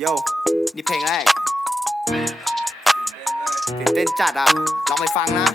โยนี่เพลงแรกตื่นเต้นจัดอะ ลองไปฟังนะ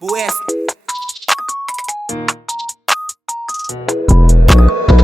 บูเอส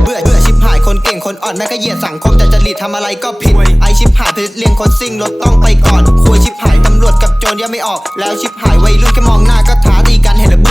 เบื่อเบื่อชิบหายคนเก่งคนอ่อนแม่ก็เหยียดสังคมแต่จริตทำอะไรก็ผิด ไอชิบหายผลิตเรียงคนซิ่งรถต้องไปก่อนคุยชิบหายตำรวจกับโจรยังไม่ออก แล้วชิบหายวัยรุ่นแค่มองหน้าก็ท้าตีกันเห็นแล้วเบื่อชิ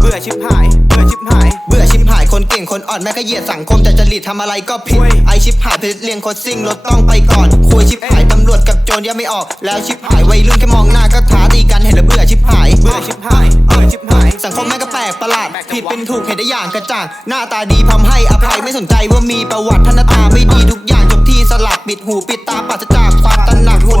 บหายเบื่อชิบหาย เบื่อชิบหาย เบื่อชิบหาย คนเก่งคนอ่อนแม่ก็เหยียดสังคมแต่จริตทำอะไรก็ผิด ไอชิบหายผลิตเรียงคนซิ่งรถต้องไปก่อน คุยชิบหายตำรวจกับโจรยังไม่ออก แล้วชิบหายวัยรุ่นแค่มองหน้าก็ท้าตีกันเห็นแล้วเบื่อชิบหาย เบื่อชิบหาย เบื่อชิบหาย สังคมแม่งก็แปลกประหลาด ผิดเป็นถูกเห็นได้อย่างกระจ่าง หน้าตาดีพร้อมให้อภัยไม่สนใจว่ามีประวัติท่านตาไม่ดีทุกอย่างจบที่สลับปิดหูปิดตาปราศจากความตระหนักคน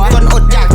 จนอดอยาก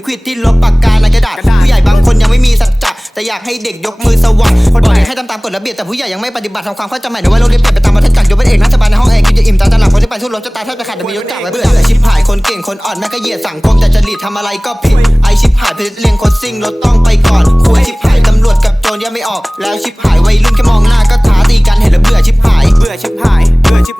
ลิควิดที่ลบปากกาในกระดาษผู้ใหญ่บางคนยังไม่มีสัจจะแต่อยากให้เด็กยกมือสวัสดิ์บอกให้ทำตามกฎระเบียบแต่ผู้ใหญ่ยังไม่ปฏิบัติทำความเข้าใจใหม่ในว่าโลกนี้เปลี่ยนไปตามวัฏจักรยกเป็นเอกน่าสบายในห้องแอร์กินจะอิ่มตาตาหลับคนที่ไปทั่วโลกจะตายแทบจะขาดแต่มียศจ่าไว้เบื่อเบื่อชิบหายคนเก่งคนอ่อนแม่ก็เหยียดสังคมแต่จริตทำอะไรก็ผิดไอชิบหายผลิตเรียงคนซิ่งรถต้องไปก่อนคุยชิบหายตำรวจกับโจรยังไม่ออก แล้วชิบหายวัยรุ่นแค่มองหน้าก็ท้าตีกันเห็นแล้วเบื่อชิบหาย เบื่อชิบหาย เบื่อชิบ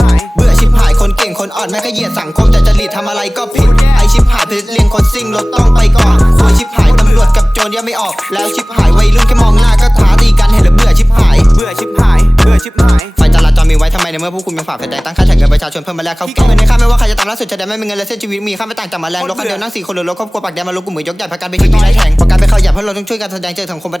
หาย เบื่อชิบหาย ก่งคนอ่อนแม่ก็เหยียดสังคมแต่จริตทำอะไรก็ผิด ไอชิบหายผลิตเรียงคนซิ่งรถต้องไปก่อนคุยชิบหายตำรวจกับโจรยังไม่ออก แล้วชิบหายวัยรุ่นแค่มองหน้าก็ท้าตีกันเห็นแล้วเบื่อชิบหาย เบื่อชิบหายเบื่อชิบหายไฟจราจรมีไว้ทำไมในเมื่อพวกคุณยังฝ่าไฟแดงตั้งค่าแข่งเงินประชาชนเพิ่มมาแลกเขาเงินในค่าไม่ว่าใครจะตามล่าสุดจะได้ไม่มีเงินและเส้นชีวิตมีค่าไม่ต่างจากแมาแรงรถคันเดียวนั่งสี่คนหรือรถครอบครัวปากแดงมาลงกลุ่มมือยกใหญ่ประกันไปขี่มีไล่แทงประกันไปเข้าหยับเพราะเราต้องช่วยกันแสดงเจอสังคมประ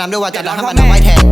นามด้วยวาจาและห้ามมันเอาไว้แทน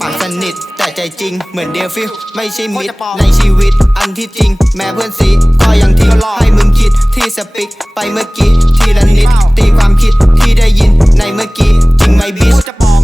ปากสนิทแต่ใจจริงเหมือนเดฟิลไม่ใช่มิตรในชีวิตอันที่จริง แม้เพื่อนซีก็ยังทิ้งให้มึงคิดที่สปิกไปเมื่อกี้ทีละนิดตีความคิดที่ได้ยินในเมื่อกี้จริงไหมบิสพูดจะปลอม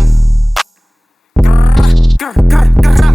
กระกระกระกระ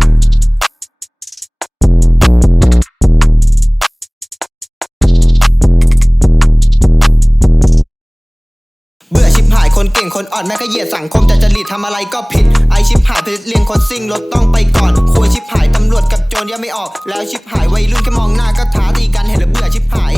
เบื่อชิบหายคนเก่งคนอ่อนแม่ก็เหยียดสังคมแต่จริตทำอะไรก็ผิดไอ ชิบหายผลิตเรียงคนซิ่งรถต้องไปก่อนคุยชิบหายตำรวจกับโจรยังไม่ออก แล้วชิบหายวัยรุ่นแค่มองหน้าก็ท้าตีกันเห็นแล้วเบื่อชิบหาย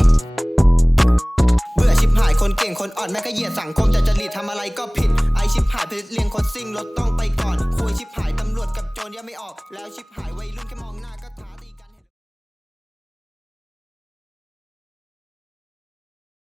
เบื่อชิบหายคนเก่งคนอ่อนแม่ก็เหยียดสังคมแต่จริตทำอะไรก็ผิดไอชิบหายผลิตเรียงคนซิ่งรถต้องไปก่อนคุยชิบหายตำรวจกับโจรยังไม่ออก แล้วชิบหายวัยรุ่นแค่มองหน้าก็ท้าตีกัน